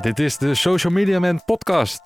Dit is de Social Media Man podcast.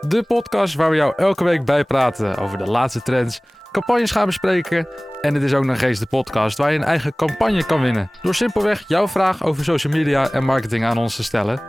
De podcast waar we jou elke week bijpraten over de laatste trends, campagnes gaan bespreken. En het is ook nog eens de podcast waar je een eigen campagne kan winnen. Door simpelweg jouw vraag over social media en marketing aan ons te stellen.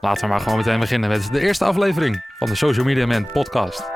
Laten we maar gewoon meteen beginnen met de eerste aflevering van de Social Media Man podcast.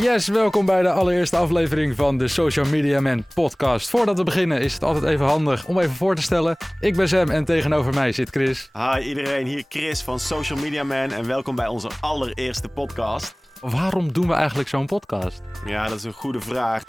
Yes, welkom bij de allereerste aflevering van de Social Media Man podcast. Voordat we beginnen is het altijd even handig om even voor te stellen. Ik ben Sam en tegenover mij zit Chris. Hi iedereen, hier Chris van Social Media Man en welkom bij onze allereerste podcast. Waarom doen we eigenlijk zo'n podcast? Ja, dat is een goede vraag.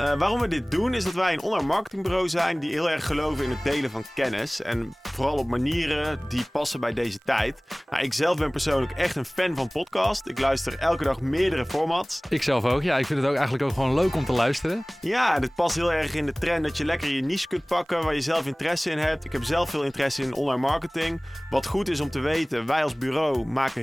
Uh, waarom we dit doen is dat wij een online marketingbureau zijn die heel erg geloven in het delen van kennis. En vooral op manieren die passen bij deze tijd. Nou, ik zelf ben persoonlijk echt een fan van podcast. Ik luister elke dag meerdere formats. Ik zelf ook. Ja, ik vind het ook eigenlijk ook gewoon leuk om te luisteren. Ja, dit past heel erg in de trend dat je lekker je niche kunt pakken waar je zelf interesse in hebt. Ik heb zelf veel interesse in online marketing. Wat goed is om te weten, wij als bureau maken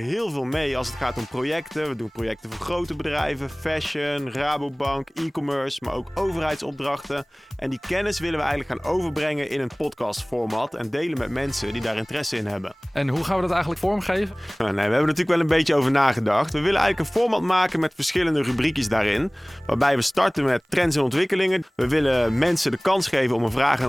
heel veel mee als het gaat om projecten. We doen projecten voor grote bedrijven, fashion, Rabobank, e-commerce, maar ook overheidsopdrachten. En die kennis willen we eigenlijk gaan overbrengen in een podcastformat en delen met mensen die daar interesse in hebben. En hoe gaan we dat eigenlijk vormgeven? Nou, nee, we hebben natuurlijk wel een beetje over nagedacht. We willen eigenlijk een format maken met verschillende rubriekjes daarin. Waarbij we starten met trends en ontwikkelingen. We willen mensen de kans geven om een vraag aan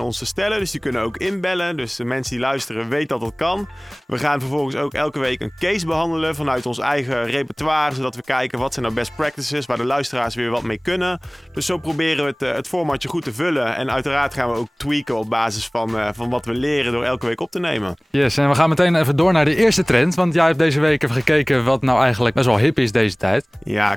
ons te stellen. Dus die kunnen ook inbellen. Dus de mensen die luisteren weten dat dat kan. We gaan vervolgens ook elke week een case behandelen vanuit ons eigen repertoire. Zodat we kijken wat zijn nou best practices waar de luisteraars weer wat mee kunnen. Dus zo proberen we het, eh, het formatje goed te vullen. En uiteraard gaan we ook tweaken op basis van, uh, van wat we leren door elke week op te nemen. Yes, en we gaan meteen even door naar de eerste trend. Want jij hebt deze week even gekeken wat nou eigenlijk best wel hip is deze tijd. Ja,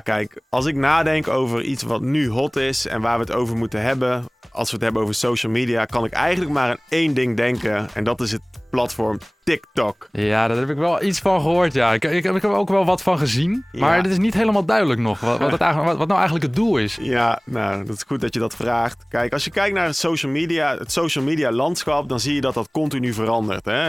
kijk, als ik nadenk over iets wat nu hot is en waar we het over moeten hebben. Als we het hebben over social media, kan ik eigenlijk maar aan één ding denken. En dat is het platform TikTok. Ja, daar heb ik wel iets van gehoord. Ja, ik, ik, ik heb er ook wel wat van gezien. Maar het is niet helemaal duidelijk nog wat, wat, het eigenlijk, wat, wat, nou eigenlijk het doel is. Ja, nou, dat is goed dat je dat vraagt. Kijk, als je kijkt naar het social media, het social media landschap, dan zie je dat dat continu verandert. Hè?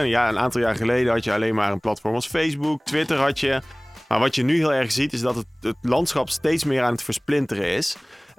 Ja, een aantal jaar geleden had je alleen maar een platform als Facebook, Twitter had je. Maar wat je nu heel erg ziet, is dat het, het landschap steeds meer aan het versplinteren is.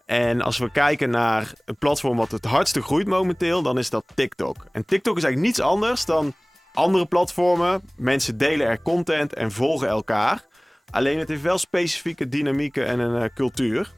En als we kijken naar een platform wat het hardste groeit momenteel, dan is dat TikTok. En TikTok is eigenlijk niets anders dan andere platformen. Mensen delen er content en volgen elkaar. Alleen het heeft wel specifieke dynamieken en een uh, cultuur.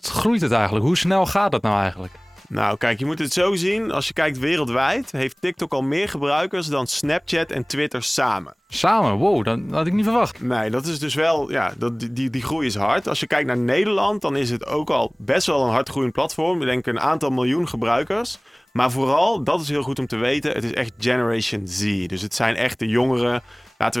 Groeit het eigenlijk? Hoe snel gaat dat nou eigenlijk? Nou, kijk, je moet het zo zien. Als je kijkt wereldwijd, heeft TikTok al meer gebruikers dan Snapchat en Twitter samen. Samen? Wow, dat had ik niet verwacht. Nee, dat is dus wel, ja, dat, die, die groei is hard. Als je kijkt naar Nederland, dan is het ook al best wel een hard groeiend platform. Ik denk een aantal miljoen gebruikers. Maar vooral, dat is heel goed om te weten, het is echt Generation Z. Dus het zijn echt de jongeren, laten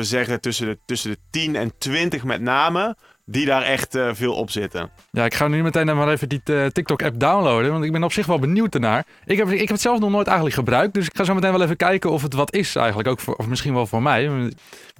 we zeggen tussen de, tussen de 10 en 20 met name die daar echt uh, veel op zitten. Ja, ik ga nu meteen maar even die uh, TikTok-app downloaden, want ik ben op zich wel benieuwd ernaar. Ik heb, ik heb het zelf nog nooit eigenlijk gebruikt, dus ik ga zo meteen wel even kijken of het wat is eigenlijk, ook voor, of misschien wel voor mij.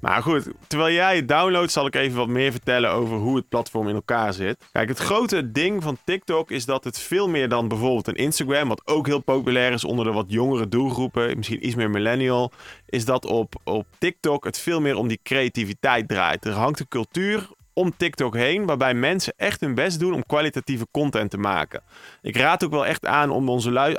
Maar goed, terwijl jij het downloadt, zal ik even wat meer vertellen over hoe het platform in elkaar zit. Kijk, het grote ding van TikTok is dat het veel meer dan bijvoorbeeld een Instagram, wat ook heel populair is onder de wat jongere doelgroepen, misschien iets meer millennial, is dat op, op TikTok het veel meer om die creativiteit draait. Er hangt een cultuur om TikTok heen, waarbij mensen echt hun best doen om kwalitatieve content te maken. Ik raad ook wel echt aan om onze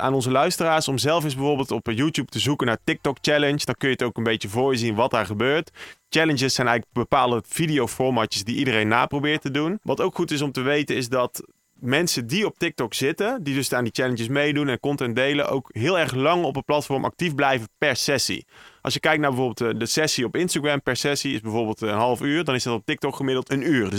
aan onze luisteraars om zelf eens bijvoorbeeld op YouTube te zoeken naar TikTok Challenge. Dan kun je het ook een beetje voor zien wat daar gebeurt. Challenges zijn eigenlijk bepaalde videoformatjes die iedereen naprobeert te doen. Wat ook goed is om te weten is dat mensen die op TikTok zitten, die dus aan die challenges meedoen en content delen, ook heel erg lang op een platform actief blijven per sessie. Als je kijkt naar bijvoorbeeld eh, de sessie op Instagram per sessie is bijvoorbeeld een half uur, dan is dat op TikTok gemiddeld een uur. Dus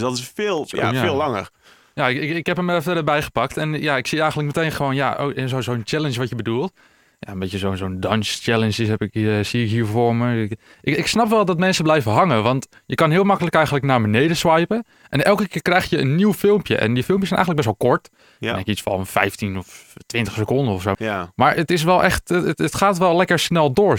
dat is veel, ja, veel langer. Ja, ik, ik heb hem er verder bij gepakt en ja, ik zie eigenlijk meteen gewoon, ja, oh, zo'n zo challenge wat je bedoelt ja, een beetje zo'n zo'n dance challenge heb ik hier, zie ik hier voor me. Ik, ik, snap wel dat mensen blijven hangen, want je kan heel makkelijk eigenlijk naar beneden swipen. En elke keer krijg je een nieuw filmpje. En die filmpjes zijn eigenlijk best wel kort. Ja. Denk iets van 15 of 20 seconden of zo. Ja. Maar het is wel echt, het, het gaat wel lekker snel door,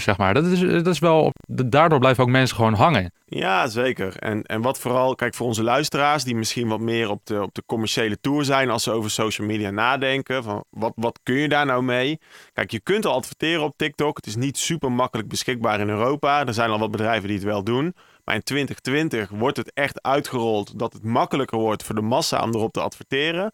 zeg maar. Dat is, dat is wel, daardoor blijven ook mensen gewoon hangen. Ja, zeker. En, en wat vooral, kijk, voor onze luisteraars die misschien wat meer op de, op de commerciële tour zijn als ze over social media nadenken. Van wat, wat kun je daar nou mee? Kijk, je kunt al adverteren op TikTok. Het is niet super makkelijk beschikbaar in Europa. Er zijn al wat bedrijven die het wel doen. Maar in 2020 wordt het echt uitgerold dat het makkelijker wordt voor de massa om erop te adverteren.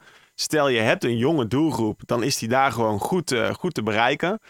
Stel je hebt een jonge doelgroep, dan is die daar gewoon goed, uh, goed te bereiken.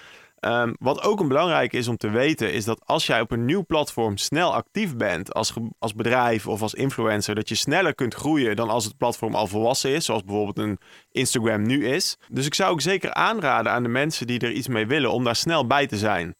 Ehm, wat ook een belangrijk is om te weten, is dat als jij op een nieuw platform snel actief bent als, als bedrijf of als influencer, dat je sneller kunt groeien dan als het platform al volwassen is, zoals bijvoorbeeld een Instagram nu is. Dus ik zou ook zeker aanraden aan de mensen die er iets mee willen om daar snel bij te zijn.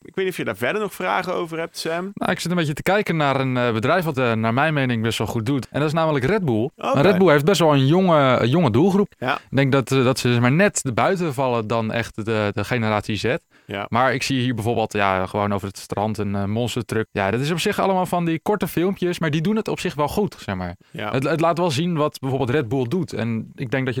Ik weet niet of je daar verder nog vragen over hebt, Sam. Nou, ik zit een beetje te kijken naar een uh, bedrijf wat uh, naar mijn mening best wel goed doet. En dat is namelijk Red Bull. Okay. Red Bull heeft best wel een jonge, jonge doelgroep. Ja. Ik denk dat, uh, dat ze maar net buiten vallen dan echt de, de generatie Z. Ja. Maar ik zie hier bijvoorbeeld ja, gewoon over het strand een monster truck. Ja, dat is op zich allemaal van die korte filmpjes, maar die doen het op zich wel goed, zeg maar. Ja. Het, het laat wel zien wat bijvoorbeeld Red Bull doet. En ik denk dat je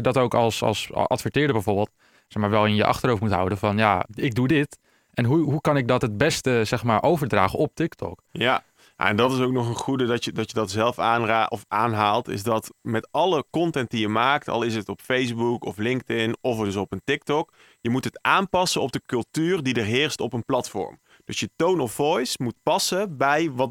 dat ook als, als adverteerder bijvoorbeeld, zeg maar, wel in je achterhoofd moet houden van ja, ik doe dit. En hoe, hoe kan ik dat het beste zeg maar, overdragen op TikTok? Ja, en dat is ook nog een goede dat je dat, je dat zelf aanra of aanhaalt. Is dat met alle content die je maakt, al is het op Facebook of LinkedIn of dus op een TikTok, je moet het aanpassen op de cultuur die er heerst op een platform. Dus je tone of voice moet passen bij wat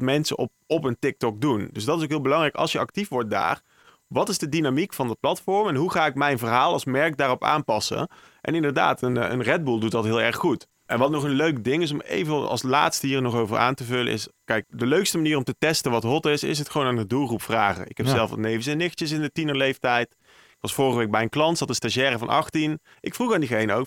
mensen op, op een TikTok doen. Dus dat is ook heel belangrijk als je actief wordt daar. Wat is de dynamiek van het platform en hoe ga ik mijn verhaal als merk daarop aanpassen? En inderdaad, een, een Red Bull doet dat heel erg goed. En wat nog een leuk ding is om even als laatste hier nog over aan te vullen is... Kijk, de leukste manier om te testen wat hot is, is het gewoon aan de doelgroep vragen. Ik heb zelf wat nevens en nichtjes in de tienerleeftijd. Ik was vorige week bij een klant, zat een stagiaire van 18. Ik vroeg aan diegene ook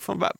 van,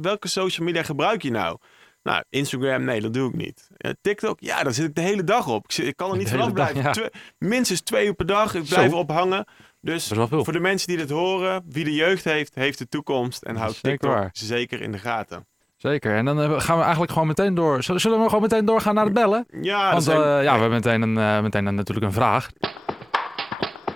welke social media gebruik je nou? Nou, Instagram, nee, dat doe ik niet. TikTok, ja, daar zit ik de hele dag op. Ik, ik kan er niet vanaf blijven. minstens twee uur per dag, ik blijf erop hangen. Dus voor de mensen die dit horen, wie de jeugd heeft, heeft de toekomst. En houdt TikTok zeker in de gaten. Zeker. En dan eh, gaan we eigenlijk gewoon meteen door. Zullen, we gewoon meteen doorgaan naar het bellen? Ja, Want uh, ja, we hebben meteen, een, uh, meteen een, natuurlijk een vraag.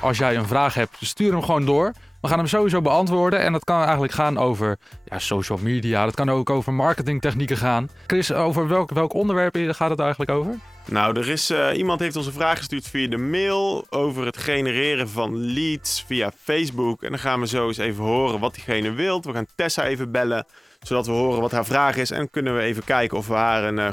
Als jij een vraag hebt, stuur hem gewoon door. We gaan hem sowieso beantwoorden. En dat kan eigenlijk gaan over ja, social media. Dat kan ook over marketingtechnieken gaan. Chris, over welk, welk onderwerp gaat het eigenlijk over? Nou, er is uh, iemand heeft ons een vraag gestuurd via de mail over het genereren van leads via Facebook. En dan gaan we zo eens even horen wat diegene wilt. We gaan Tessa even bellen zodat we horen wat haar vraag is. En kunnen we even kijken of we haar een uh,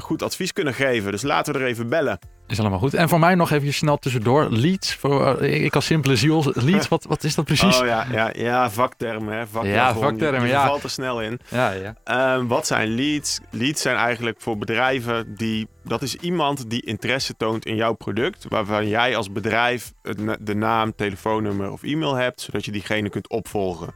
goed advies kunnen geven. Dus laten we er even bellen. Is allemaal goed. En voor mij nog even snel tussendoor. Leads. Voor, uh, ik als simpele ziel. Leads, wat, wat is dat precies? Oh ja, ja, ja vaktermen. Hè. Vaktermen, ja, vaktermen. Je, je ja. valt er snel in. Ja, ja. Um, wat zijn leads? Leads zijn eigenlijk voor bedrijven die... Dat is iemand die interesse toont in jouw product. Waarvan jij als bedrijf de naam, telefoonnummer of e-mail hebt. Zodat je diegene kunt opvolgen.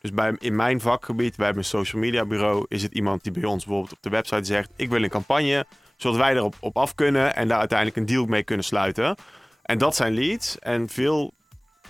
Dus bij, in mijn vakgebied, hebben een social media bureau, is het iemand die bij ons bijvoorbeeld op de website zegt: Ik wil een campagne, zodat wij erop op af kunnen en daar uiteindelijk een deal mee kunnen sluiten. En dat zijn leads. En veel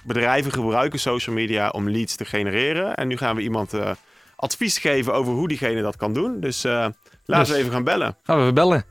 bedrijven gebruiken social media om leads te genereren. En nu gaan we iemand uh, advies geven over hoe diegene dat kan doen. Dus uh, laten we even gaan bellen. Gaan we even bellen.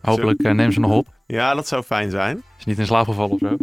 Hopelijk uh, neem ze nog op. Ja, dat zou fijn zijn. Is niet in slaap gevallen of zo.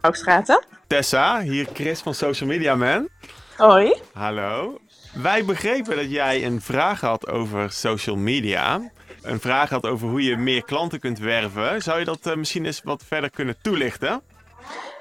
Hoogstraten. Tessa, hier Chris van Social Media Man. Hoi. Hallo. Wij begrepen dat jij een vraag had over social media. Een vraag had over hoe je meer klanten kunt werven. Zou je dat uh, misschien eens wat verder kunnen toelichten?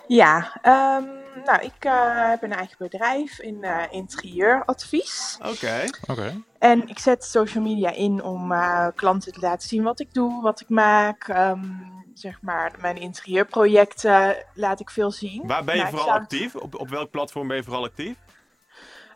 Ja, um, nou, ik uh, heb een eigen bedrijf in uh, interieuradvies. Oké. Okay. Okay. En ik zet social media in om klanten te laten zien wat ik doe, wat ik maak. Um, zeg maar, mijn interieurprojecten laat ik veel zien. Waar ben je nou, vooral actief? Op, op welk platform ben je vooral actief?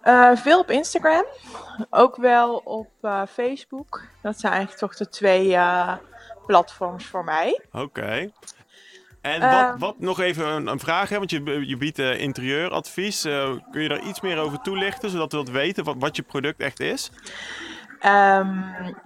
Uh, veel op Instagram, ook wel op uh, Facebook. Dat zijn eigenlijk toch de twee uh, platforms voor mij. Oké. Okay. En wat, wat, nog even een, een vraag, hè? want je, je biedt interieuradvies. kun je daar iets meer over toelichten, zodat we dat weten wat, wat je product echt is? Um,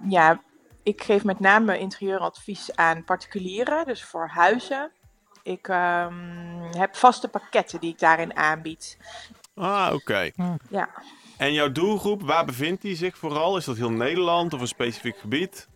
ja, ik geef met name interieuradvies aan particulieren, dus voor huizen. Ik um, heb vaste pakketten die ik daarin aanbied. Ah, oké. Okay. Ja. En jouw doelgroep, waar bevindt die zich vooral? Is dat heel Nederland of een specifiek gebied?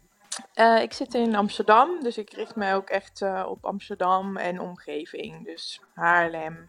Uh, ik zit in Amsterdam, dus ik richt mij ook echt uh, op Amsterdam en omgeving. Dus Haarlem,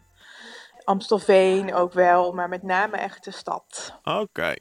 Amstelveen ook wel, maar met name echt de stad. Oké. Okay.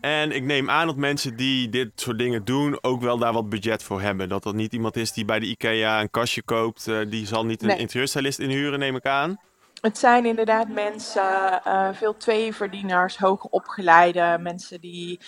En ik neem aan dat mensen die dit soort dingen doen ook wel daar wat budget voor hebben. Dat dat niet iemand is die bij de IKEA een kastje koopt. Uh, die zal niet een nee. interieurstylist inhuren, neem ik aan. Het zijn inderdaad mensen, uh, veel tweeverdieners, hoog opgeleide mensen die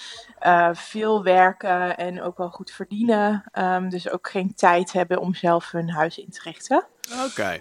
uh, veel werken en ook wel goed verdienen. Um, dus ook geen tijd hebben om zelf hun huis in te richten. Oké. Okay.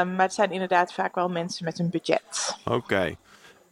Um, maar het zijn inderdaad vaak wel mensen met een budget. Oké. Okay.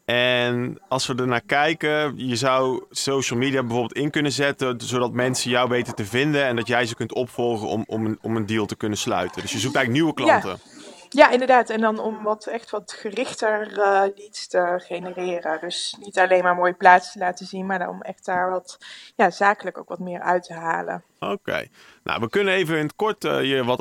En als we ernaar kijken, je zou social media bijvoorbeeld in kunnen zetten, zodat mensen jou weten te vinden en dat jij ze kunt opvolgen om, om, een, om een deal te kunnen sluiten. Dus je zoekt eigenlijk nieuwe klanten. Ja, inderdaad. En dan om wat echt wat gerichter eh, leads te genereren. Dus niet alleen maar mooie plaatsen te laten zien, maar dan om echt daar wat ja, zakelijk ook wat meer uit te halen. Oké. Nou, we kunnen even in het kort eh, je wat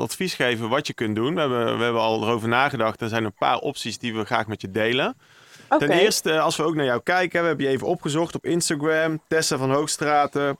advies geven wat je kunt doen. We hebben, we hebben al erover nagedacht. Er zijn een paar opties die we graag met je delen. Ten eerste, als we ook naar jou kijken, we hebben je even opgezocht op Instagram. Tessa van Hoogstraten.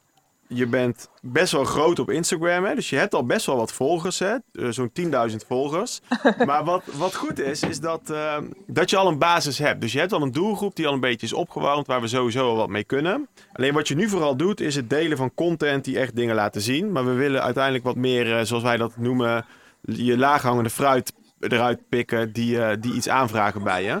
Je bent best wel groot op Instagram, hè? dus je hebt al best wel wat volgers, hè? Eh, zo'n 10.000 volgers. maar wat, wat goed is, is dat, eh, dat je al een basis hebt. Dus je hebt al een doelgroep die al een beetje is opgewarmd, waar we sowieso al wat mee kunnen. Alleen wat je nu vooral doet, is het delen van content die echt dingen laten zien. Maar we willen uiteindelijk wat meer, eh, zoals wij dat noemen, je laaghangende fruit eruit pikken die, die iets aanvragen bij je.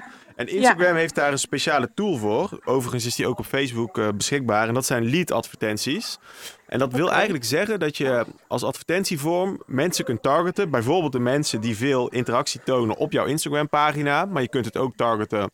En Instagram heeft daar een speciale tool voor. Overigens is die ook op Facebook eh, beschikbaar. En dat zijn lead advertenties. En dat wil eigenlijk zeggen dat je als advertentievorm mensen kunt targeten. Bijvoorbeeld de mensen die veel interactie tonen op jouw Instagram pagina. Maar je kunt het ook targeten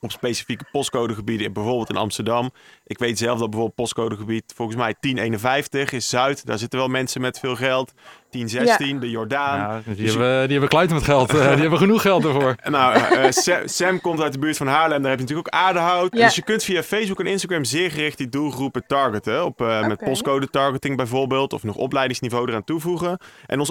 op specifieke postcodegebieden, bijvoorbeeld in Amsterdam. Ik weet zelf dat bijvoorbeeld postcodegebied volgens mij 1051 is Zuid. Daar zitten wel mensen met veel geld. 1016, de Jordaan. Ja, die, Dus je- hebben, die hebben kluiten met geld. Eh, die hebben genoeg geld ervoor. En Nou, eh, eh, Sam, Sam komt uit de buurt van Haarlem. Daar heb je natuurlijk ook aardehout. Ja. Dus je kunt via Facebook en Instagram zeer gericht die doelgroepen targeten. Op, eh, Met postcode targeting bijvoorbeeld. Of nog opleidingsniveau eraan toevoegen. En ons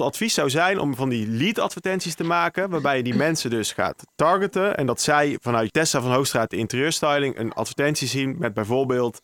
advies zou zijn om van die lead advertenties te maken. Waarbij je die mensen dus gaat targeten. En dat zij vanuit Tessa van Hoogstraat de interieurstyling een advertentie zien. Met bijvoorbeeld...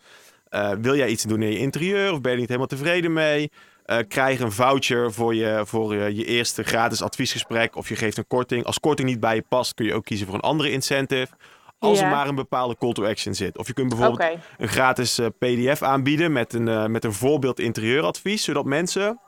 eh, wil jij iets doen in je interieur? Of ben je niet helemaal tevreden mee? Eh, krijg een voucher voor, je, voor eh, je eerste gratis adviesgesprek. Of je geeft een korting. Als korting niet bij je past, kun je ook kiezen voor een andere incentive. Als er maar een bepaalde call to action zit. Of je kunt bijvoorbeeld een gratis eh, PDF aanbieden met een, met een voorbeeld interieuradvies. Zodat mensen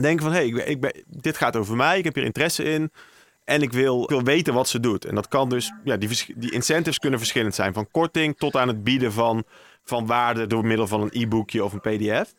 denken van, hé, hey, ik ben, ik ben, dit gaat over mij. Ik heb hier interesse in. En ik wil, ik wil weten wat ze doet. En dat kan dus, ja, die, die incentives kunnen verschillend zijn. Van korting tot aan het bieden van, van waarde door middel van een e-boekje of een pdf.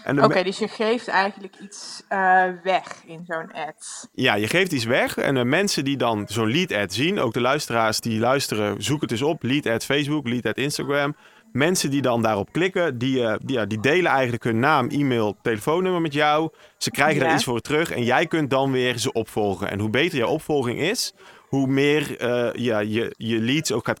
Oké, dus je geeft eigenlijk iets eh, weg in zo'n ad. Ja, je geeft iets weg. En de mensen die dan zo'n lead ad zien, ook de luisteraars die luisteren, zoek het eens op. Lead ad Facebook, lead ad Instagram. Mensen die dan daarop klikken, die, eh, die, ja, die delen eigenlijk hun naam, e-mail, telefoonnummer met jou. Ze krijgen Ja. daar iets voor terug en jij kunt dan weer ze opvolgen. En hoe beter jouw opvolging is, hoe meer eh, ja, je, je leads ook gaat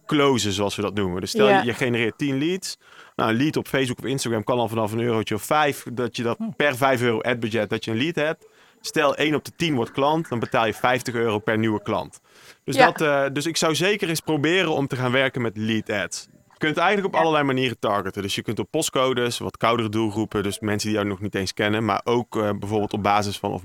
closen, zoals we dat noemen. Dus stel Ja. je, je genereert 10 leads. Nou, een lead op Facebook of Instagram kan al vanaf een eurotje of 5. Dat je dat per 5 euro adbudget dat je een lead hebt. Stel 1 op de 10 wordt klant, dan betaal je 50 euro per nieuwe klant. Dus, Ja. dat, eh, dus ik zou zeker eens proberen om te gaan werken met lead ads. Je kunt eigenlijk op allerlei manieren targeten. Dus je kunt op postcodes, wat koudere doelgroepen, dus mensen die jou nog niet eens kennen. Maar ook eh, bijvoorbeeld op basis van of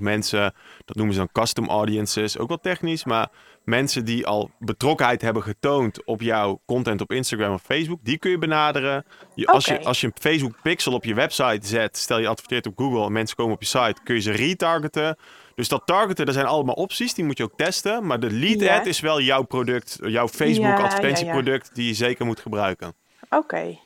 mensen, dat noemen ze dan custom audiences, ook wel technisch. Maar mensen die al betrokkenheid hebben getoond op jouw content op Instagram of Facebook, die kun je benaderen. Je, als, je, als je een Facebook pixel op je website zet, stel je adverteert op Google en mensen komen op je site, kun je ze retargeten. Dus dat targeten, er zijn allemaal opties, die moet je ook testen. Maar de lead Ja. ad is wel jouw product, jouw Facebook Ja, ja, advertentieproduct die je zeker moet gebruiken. Oké,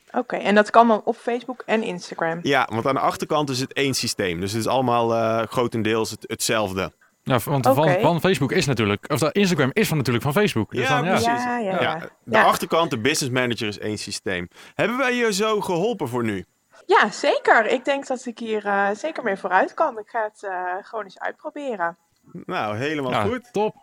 oké. En dat kan dan op Facebook en Instagram. Ja, want aan de achterkant is het één systeem. Dus het is allemaal eh, grotendeels het, hetzelfde. Ja, want van, van Facebook is natuurlijk, of dat Instagram is van natuurlijk van Facebook. Dus Ja, dan, ja. precies. Ja, ja, Ja, ja. de Ja. achterkant, de business manager is één systeem. Hebben wij je zo geholpen voor nu? Ja, zeker. Ik denk dat ik hier eh, zeker mee vooruit kan. Ik ga het eh, gewoon eens uitproberen. Nou, helemaal Ja, goed. top.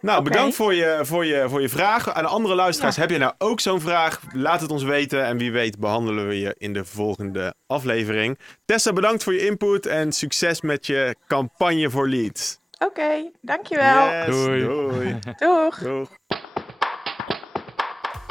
Nou, bedankt voor je, voor, je, voor je vragen. Aan de andere luisteraars, heb je nou ook zo'n vraag? Laat het ons weten en wie weet behandelen we je in de volgende aflevering. Tessa, bedankt voor je input en succes met je campagne voor leads. Oké, dankjewel. Yes, Doei. doei. Doeg. Doeg.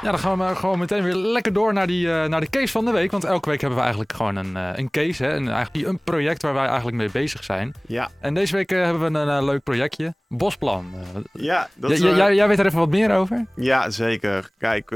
Ja, dan gaan we maar gewoon meteen weer lekker door naar, die, eh, naar de case van de week. Want elke week hebben we eigenlijk gewoon een, eh, een case. Hè? Een, eigenlijk een project waar wij eigenlijk mee bezig zijn. Ja, En deze week eh, hebben we een leuk projectje. Bosplan. Ja, dat is, jij, jij weet er even wat meer over? ja zeker. Kijk,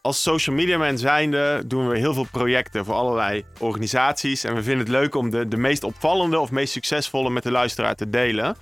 als social media man zijnde doen we heel veel projecten voor allerlei organisaties. En we vinden het leuk om de, de meest opvallende of meest succesvolle met de luisteraar te delen.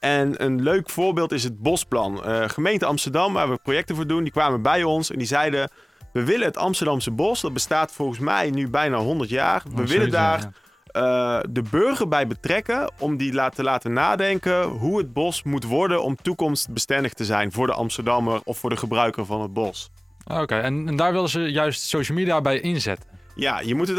En een leuk voorbeeld is het Bosplan. Eh, gemeente Amsterdam, waar we projecten voor doen, die kwamen bij ons en die zeiden... We willen het Amsterdamse bos, dat bestaat volgens mij nu bijna 100 jaar. We Oh, willen daar ja. eh, de burger bij betrekken om die te laten nadenken hoe het bos moet worden om toekomstbestendig te zijn voor de Amsterdammer of voor de gebruiker van het bos. Oké, en, en daar willen ze juist social media bij inzetten. Ja, je moet het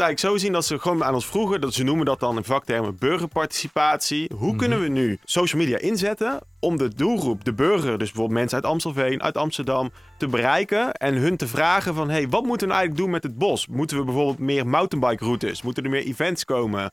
eigenlijk zo zien dat ze gewoon aan ons vroegen, dat ze noemen dat dan in vaktermen burgerparticipatie. Hoe Mhm. kunnen we nu social media inzetten om de doelgroep, de burger, dus bijvoorbeeld mensen uit Amstelveen, uit Amsterdam, te bereiken en hun te vragen van, hey, wat moeten we nou eigenlijk doen met het bos? Moeten we bijvoorbeeld meer mountainbike routes? Moeten er meer events komen?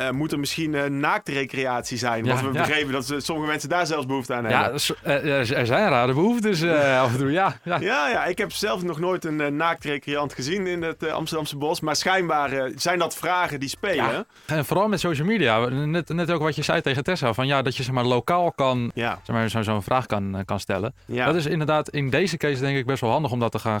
Eh, moet er misschien eh naaktrecreatie zijn? Want we begrepen dat ze- sommige mensen daar zelfs behoefte aan hebben. Ja, eh, er zijn rare behoeftes eh, af en toe. Ja, ja. Ja, ik heb zelf nog nooit een uh, naaktrecreant gezien in het Amsterdamse bos. Maar schijnbaar zijn dat vragen die spelen. En vooral met social media. Net, net ook wat je zei tegen Tessa. Van ja, dat je zeg maar, lokaal kan, zeg maar, zo- zo'n vraag kan, kan stellen. Dat is inderdaad in deze case denk ik best wel handig om dat te gaan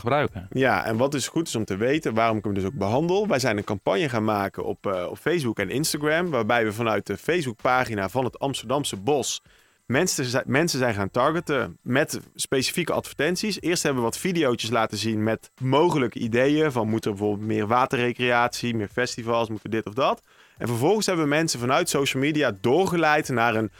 gebruiken. ja, en wat dus goed is om te weten, waarom ik hem dus ook behandel. Wij zijn een campagne gaan maken op, op Facebook en Instagram. Waarbij we vanuit de Facebookpagina van het Amsterdamse bos mensen, mensen zijn gaan targeten met specifieke advertenties. Eerst hebben we wat video's laten zien met mogelijke ideeën. Van moet er bijvoorbeeld meer waterrecreatie, meer festivals, moet er dit of dat. En vervolgens hebben we mensen vanuit social media doorgeleid naar een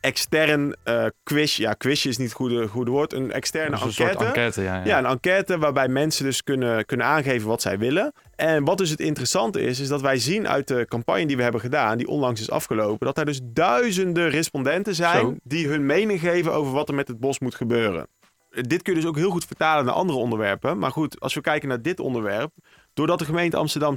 extern eh, quiz. Ja, quizje is niet het goede, goede woord. Een externe een enquête. enquête. Ja, ja. Ja, een enquête waarbij mensen dus kunnen, kunnen aangeven wat zij willen. En wat dus het interessante is, is dat wij zien uit de campagne die we hebben gedaan, die onlangs is afgelopen, dat er dus duizenden respondenten zijn Zo. die hun mening geven over wat er met het bos moet gebeuren. Dit kun je dus ook heel goed vertalen naar andere onderwerpen. Maar goed, als we kijken naar dit onderwerp, doordat de gemeente Amsterdam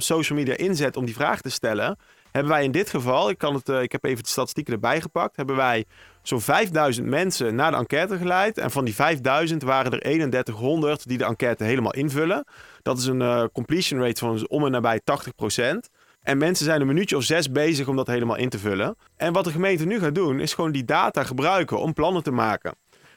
social media inzet om die vraag te stellen, hebben wij in dit geval, ik, kan het, eh, ik heb even de statistieken erbij gepakt, hebben wij zo'n 5000 mensen naar de enquête geleid. En van die 5000 waren er 3100 die de enquête helemaal invullen. Dat is een eh, completion rate van om en nabij 80%. En mensen zijn een minuutje of zes bezig om dat helemaal in te vullen. En wat de gemeente nu gaat doen, is gewoon die data gebruiken om plannen te maken.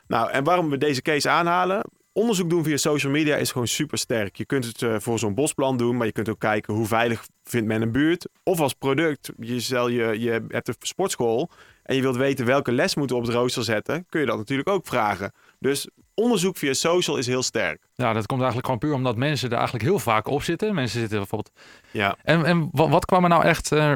Nou, en waarom we deze case aanhalen? Onderzoek doen via social media is gewoon super sterk. Je kunt het eh, voor zo'n bosplan doen, maar je kunt ook kijken hoe veilig vindt men een buurt. Of als product, je, stel je, je hebt een sportschool en je wilt weten welke les moeten we op het rooster zetten, kun je dat natuurlijk ook vragen. Dus onderzoek via social is heel sterk. Ja, dat komt eigenlijk gewoon puur omdat mensen er eigenlijk heel vaak op zitten. Mensen zitten bijvoorbeeld... Ja. En, en wat, wat kwamen nou echt, eh,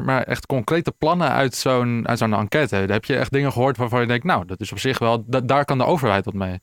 maar echt concrete plannen uit zo'n, uit zo'n enquête? Heb je echt dingen gehoord waarvan je denkt, nou, dat is op zich wel... da- daar kan de overheid wat mee.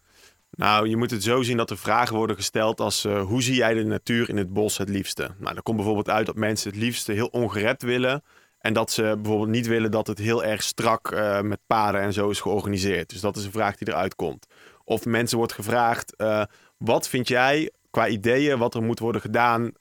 Nou, je moet het zo zien dat er vragen worden gesteld als eh, hoe zie jij de natuur in het bos het liefste? Nou, er komt bijvoorbeeld uit dat mensen het liefste heel ongerept willen. En dat ze bijvoorbeeld niet willen dat het heel erg strak eh, met paden en zo is georganiseerd. Dus dat is een vraag die eruit komt. Of mensen wordt gevraagd, eh, wat vind jij qua ideeën wat er moet worden gedaan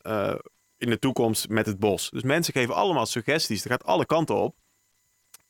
in de toekomst met het bos? Dus mensen geven allemaal suggesties. Dat gaat alle kanten op.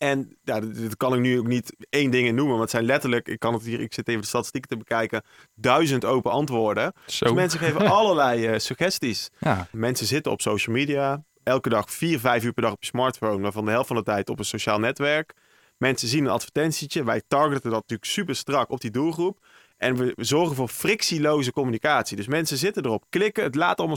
En ja, dit kan ik nu ook niet één ding in noemen. Want het zijn letterlijk, ik kan het hier, ik zit even de statistieken te bekijken, duizend open antwoorden. Zo. Dus mensen geven allerlei eh, suggesties. Ja, Mensen zitten op social media, elke dag vier, vijf uur per dag op je smartphone, waarvan de helft van de tijd op een sociaal netwerk. Mensen zien een advertentietje. Wij targeten dat natuurlijk super strak op die doelgroep. En we we zorgen voor frictieloze communicatie. Dus mensen zitten erop, klikken, het laat allemaal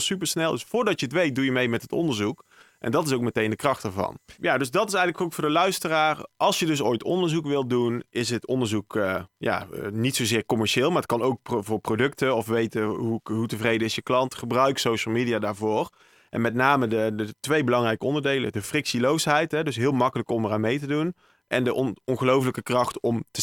super snel. Dus voordat je het weet, doe je mee met het onderzoek. En dat is ook meteen de kracht ervan. Ja, dus dat is eigenlijk ook voor de luisteraar. Als je dus ooit onderzoek wilt doen, is het onderzoek eh, ja, eh, niet zozeer commercieel, maar het kan ook voor producten of weten hoe, hoe tevreden is je klant. Gebruik social media daarvoor. En met name de, de twee belangrijke onderdelen: de frictieloosheid, hè, dus heel makkelijk om eraan mee te doen. En de on- ongelooflijke kracht om te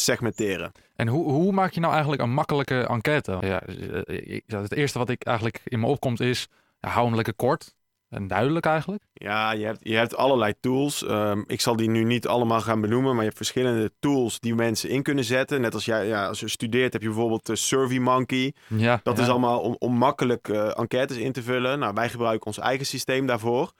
segmenteren. En hoe, hoe maak je nou eigenlijk een makkelijke enquête? Ja, eh, het eerste wat ik eigenlijk in me opkomt is, ja, hou hem lekker kort en duidelijk eigenlijk. Ja, je hebt, je hebt allerlei tools. Ehm, ik zal die nu niet allemaal gaan benoemen, maar je hebt verschillende tools die mensen in kunnen zetten. Net als jij, ja, als je studeert, heb je bijvoorbeeld de SurveyMonkey. Ja, Dat ja. is allemaal om, om makkelijk eh, enquêtes in te vullen. Nou, wij gebruiken ons eigen systeem daarvoor.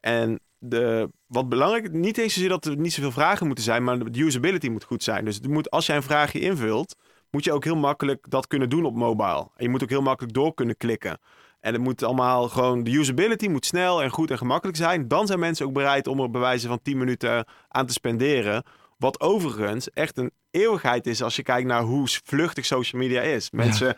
En de, wat belangrijk, niet eens zozeer dat er niet zoveel vragen moeten zijn, maar de usability moet goed zijn. Dus het moet, als jij een vraagje invult, moet je ook heel makkelijk dat kunnen doen op mobile. En je moet ook heel makkelijk door kunnen klikken. En het moet allemaal gewoon, de usability moet snel en goed en gemakkelijk zijn. Dan zijn mensen ook bereid om er bij wijze van 10 minuten aan te spenderen. Wat overigens echt een eeuwigheid is als je kijkt naar hoe vluchtig social media is. Mensen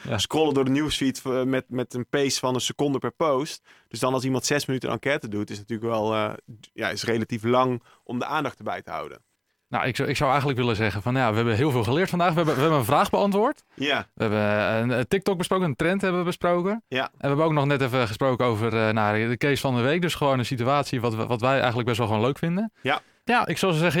ja. scrollen door de nieuwsfeed eh, met, met een pace van een seconde per post. Dus dan als iemand zes minuten een enquête doet, is natuurlijk wel eh, ja, is relatief lang om de aandacht erbij te houden. Nou, ik zou, ik zou eigenlijk willen zeggen van ja, we hebben heel veel geleerd vandaag. We hebben, we hebben een vraag beantwoord. Ja, We hebben een, een TikTok besproken, een trend hebben we besproken. Ja. En we hebben ook nog net even gesproken over eh, nou, de case van de week. Dus gewoon een situatie wat, wat wij eigenlijk best wel gewoon leuk vinden. Ja. Ja, ik zou zeggen,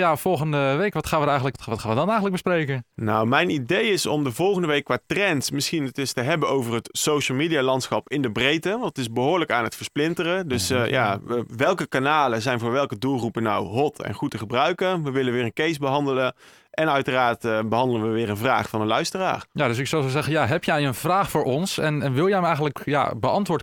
ja, volgende week, wat gaan we, eigenlijk, wat gaan we dan eigenlijk bespreken? Nou, mijn idee is om de volgende week qua trends misschien het eens te hebben over het social media landschap in de breedte. Want het is behoorlijk aan het versplinteren. Dus uh, ja, welke kanalen zijn voor welke doelgroepen nou hot en goed te gebruiken? We willen weer een case behandelen. En uiteraard uh, behandelen we weer een vraag van een luisteraar. Ja, dus ik zou zo zeggen, ja, heb jij een vraag voor ons en, en wil jij hem eigenlijk ja, beantwoord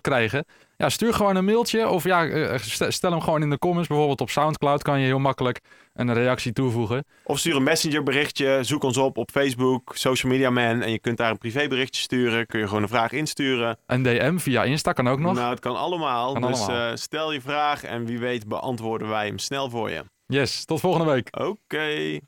krijgen? Ja, stuur gewoon een mailtje of ja, uh, stel hem gewoon in de comments. Bijvoorbeeld op Soundcloud kan je heel makkelijk een reactie toevoegen. Of stuur een messenger berichtje, zoek ons op op Facebook, Social Media Man en je kunt daar een privéberichtje sturen. Kun je gewoon een vraag insturen. Een DM via Insta kan ook nog. Nou, het kan allemaal. Kan dus allemaal. Uh, stel je vraag en wie weet beantwoorden wij hem snel voor je. Yes, tot volgende week. Oké. Okay.